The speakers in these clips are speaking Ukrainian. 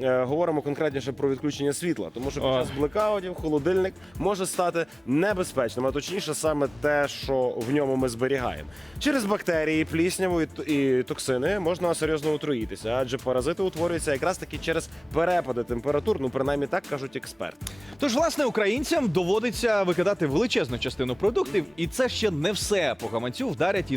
е, говоримо конкретніше про відключення світла, тому що під час блекаутів холодильник може стати небезпечним, а точніше саме те, що в ньому ми зберігаємо. Через бактерії, плісняву і, і токсини можна серйозно отруїтися, адже паразити утворюються якраз таки через перепади температур. Ну принаймні так кажуть експерти. Тож, власне, українцям доводиться викидати величезну частину продуктів, і це ще не все. По гаманцю вдарять і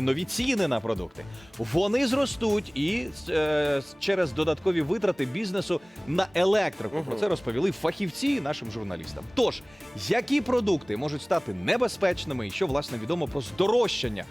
нові ціни на продукти. Вони зростуть і е, через додаткові витрати бізнесу на електрику. Про це розповіли фахівці нашим журналістам. Тож, які продукти можуть стати небезпечними, і що власне відомо про здорожчання?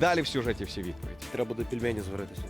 Далі в сюжеті всі відповіді. Треба буде пельмені зваритися.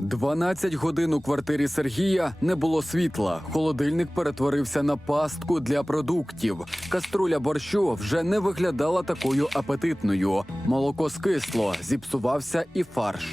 12 годин у квартирі Сергія не було світла. Холодильник перетворився на пастку для продуктів. Каструля борщу вже не виглядала такою апетитною. Молоко скисло, зіпсувався і фарш.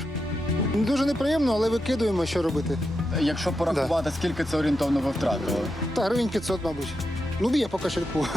Дуже неприємно, але викидуємо, що робити. Якщо порахувати, скільки це орієнтовно ви втратили? Та гривень 500, мабуть. Ну, б'є по кошельку.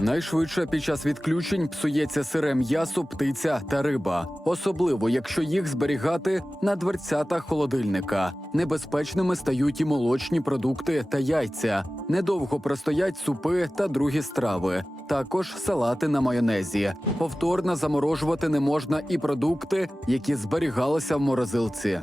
Найшвидше під час відключень псується сире м'ясо, птиця та риба, особливо якщо їх зберігати на дверцятах холодильника. Небезпечними стають і молочні продукти та яйця. Недовго простоять супи та другі страви. Також салати на майонезі. Повторно заморожувати не можна і продукти, які зберігалися в морозилці.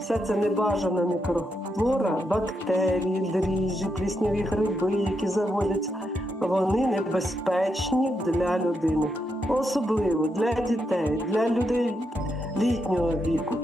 Вся ця небажана мікрофлора, бактерії, дріжджі, плісняві гриби, які заводять, вони небезпечні для людини, особливо для дітей, для людей літнього віку.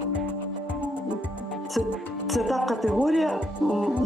Це, це та категорія,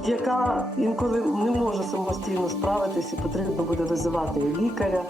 яка інколи не може самостійно справитись, і потрібно буде визивати і лікаря,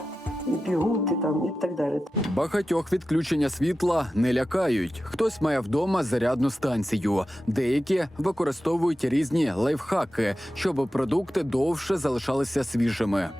і пігулки там, і так далі. Багатьох відключення світла не лякають. Хтось має вдома зарядну станцію. Деякі використовують різні лайфхаки, щоб продукти довше залишалися свіжими.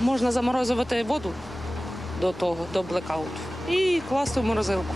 Можна заморозувати воду до того, до блекауту, і класти в морозилку.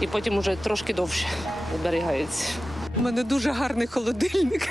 І потім уже трошки довше зберігається. У мене дуже гарний холодильник.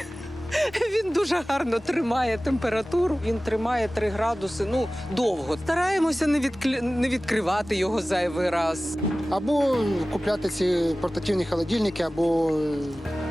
Він дуже гарно тримає температуру. Він тримає 3 градуси. Ну довго. Стараємося не відклі... не відкривати його зайвий раз. Або купляти ці портативні холодильники, або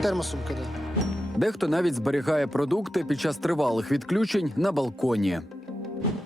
термосумки. Да. Дехто навіть зберігає продукти під час тривалих відключень на балконі.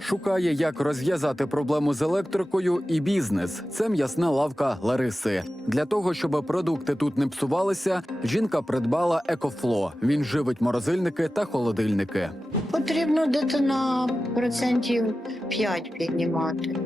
Шукає, як розв'язати проблему з електрикою і бізнес. Це м'ясна лавка Лариси. Для того, щоб продукти тут не псувалися, жінка придбала екофло. Він живить морозильники та холодильники. Потрібно десь на процентів 5 піднімати.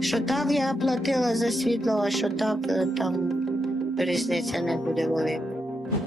Що так я платила за світло, а що так е, там різниця не буде велика.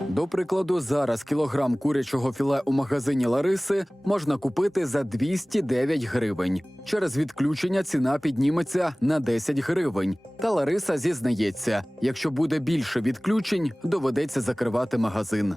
До прикладу, зараз кілограм курячого філе у магазині Лариси можна купити за 209 гривень. Через відключення ціна підніметься на 10 гривень. Та Лариса зізнається, якщо буде більше відключень, доведеться закривати магазин.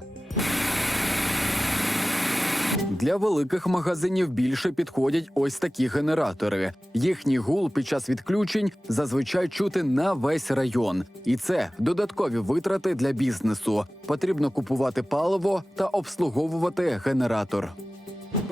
Для великих магазинів більше підходять ось такі генератори. Їхній гул під час відключень зазвичай чути на весь район, і це додаткові витрати для бізнесу. Потрібно купувати паливо та обслуговувати генератор.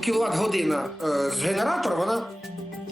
кіловат година е, з генератора вона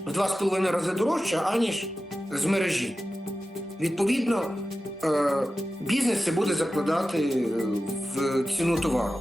в два з половиною рази дорожча, аніж з мережі. Відповідно, е, бізнес це буде закладати е, в ціну товару.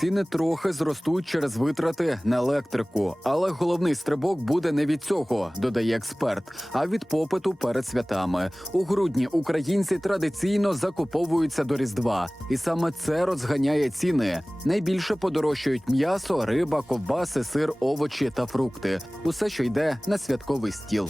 Ціни трохи зростуть через витрати на електрику, але головний стрибок буде не від цього, додає експерт, а від попиту перед святами. У грудні українці традиційно закуповуються до різдва, і саме це розганяє ціни. Найбільше подорожчають м'ясо, риба, ковбаси, сир, овочі та фрукти усе, що йде на святковий стіл.